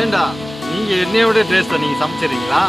ஏண்டா நீங்க என்னையோட டேஸ்ட்டை நீங்க சமைச்சிருக்கீங்களா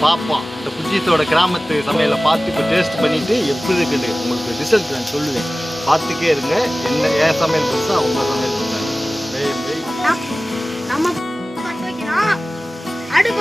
பார்ப்போம் இந்த குஜிஸோட கிராமத்து சமையலை பார்த்து இப்போ டேஸ்ட் பண்ணிட்டு எப்படி இருக்குன்னு உங்களுக்கு ரிசல்ட் நான் சொல்லுவேன். பார்த்துக்கே இருங்க. என்ன என் சமையல் பெருசா உங்க சமையல்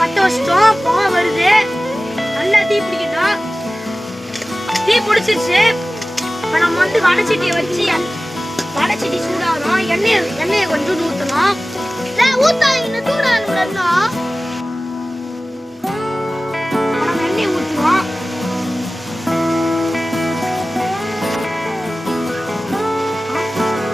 பத்த வருஷம் புகை வருது. நல்லா தீ பிடிக்கட்டும் தீ பிடிச்சிருச்சு இப்ப நம்ம வந்து வடச்சட்டியை வச்சு வடச்சட்டி சூடாகணும். எண்ணெய் எண்ணெயை கொஞ்சம் ஊற்றணும் ஊத்தாங்க சூடாகணும்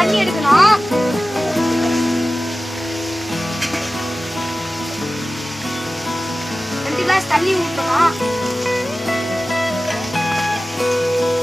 தண்ணி எடுக்கணும். ரெண்டு கிளாஸ் தண்ணி ஊற்றணும்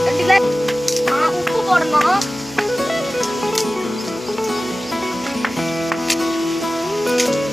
ரெண்டு கிளாஸ் உப்பு போடணும்.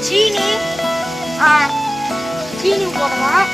சீனி ஆ, சீனி போடணும்.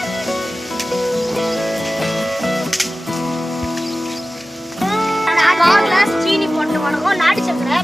சும்மா வணக்கம் நாட்டு சக்கரை.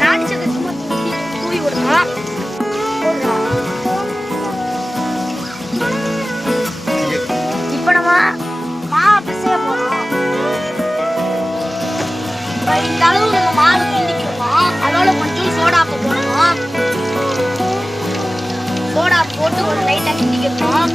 நாட்டு சக்கரை சும்மா தூக்கி தூவி விடணும். போடுறோம். இப்போ நம்ம மாவை பிசைய போறோம். இந்த அளவு நம்ம மாவு கிண்டிக்கிறோம் அதோட கொஞ்சம் சோடாப்பு போடணும். சோடா போட்டு ஒரு லைட்டாக கிண்டிக்கிறோம்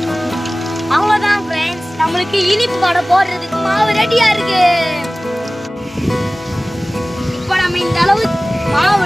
அவ்வளோதான் ஃப்ரெண்ட்ஸ் நம்மளுக்கு இனிப்பு வடை போடுறதுக்கு மாவு ரெடியா இருக்கு.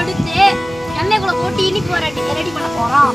மாவு எண்ணெய் எண்ணெய்க்குள்ள போட்டு இனிப்பு ரெடி ரெடி பண்ண போறோம்.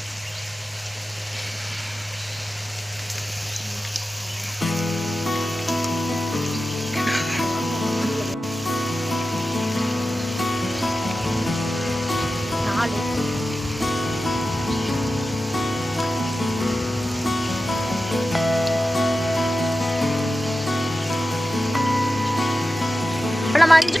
அஞ்சு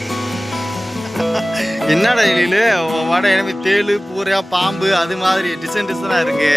என்னடா எழிலு? வடை எனக்கு தேளு பூரா பாம்பு அது மாதிரி டிசைன் டிசைனா இருக்கு.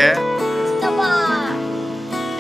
சித்தப்பா,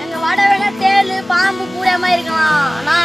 எங்க வடை வேணா தேளு பாம்பு பூராம இருக்கலாம். ஆனா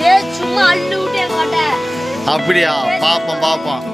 தேள் சும்மா அள்ளு விட்டு அப்படியா? பாப்போம் பாப்போம்.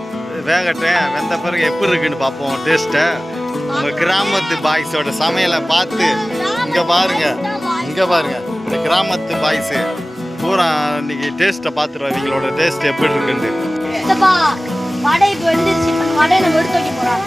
வேகட்டேன் வெந்த பிறகு எப்படி இருக்குன்னு பார்ப்போம் டேஸ்ட்டை உங்க கிராமத்து பாய்ஸோட சமையலை பார்த்து இங்க பாருங்க. இங்க பாருங்க இந்த கிராமத்து பாய்ஸ். பூரா இன்னைக்கு டேஸ்ட்டை பார்த்துருவோம் இவங்களோட டேஸ்ட் எப்படி இருக்குன்னு வடை இப்போ வந்து இப்போ வடையை நம்ம எடுத்து வைக்க போறோம்.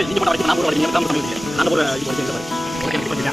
நீங்க போட்ட வரைக்கும் நான் போட வரைக்கும் தான் பண்ணுவீங்க நான் போட இது ஓகே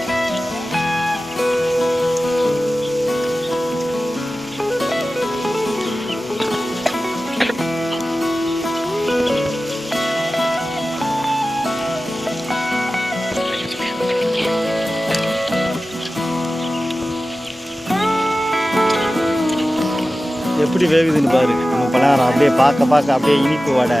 எப்படி வேகுதுன்னு பாரு. பலகாரம் அப்படியே பார்க்க பார்க்க அப்படியே இனிப்பு வடை.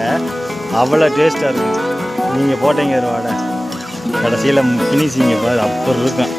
அவ்வளோ டேஸ்ட்டாக இருக்கும். நீங்கள் போட்டீங்க ஒரு வடை. கடைசியில் ஃபினிஷிங்க பாரு அப்புறம் இருக்கும்.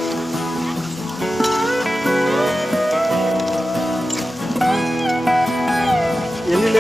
என்னில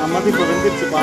நம்ம இப்போ வெந்துருச்சுப்பா.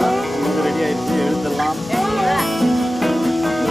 நமக்கு ரெடி ஆயிடுச்சு. எடுத்துடலாம்.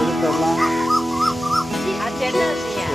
எடுத்துடலாம்.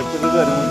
எப்படி இருக்கு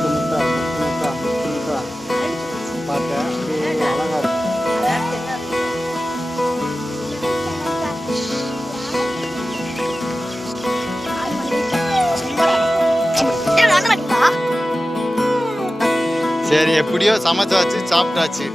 சரி எப்படியோ சமைச்சாச்சு சாப்பிட்டாச்சு.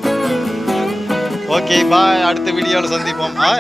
ஓகே பாய் அடுத்த வீடியோவில் சந்திப்போம். ஆ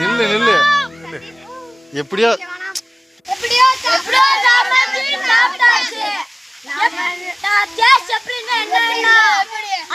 நில்லு நில்லு. எப்படியோ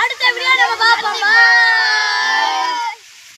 அடுத்த வீடியோ நம்ம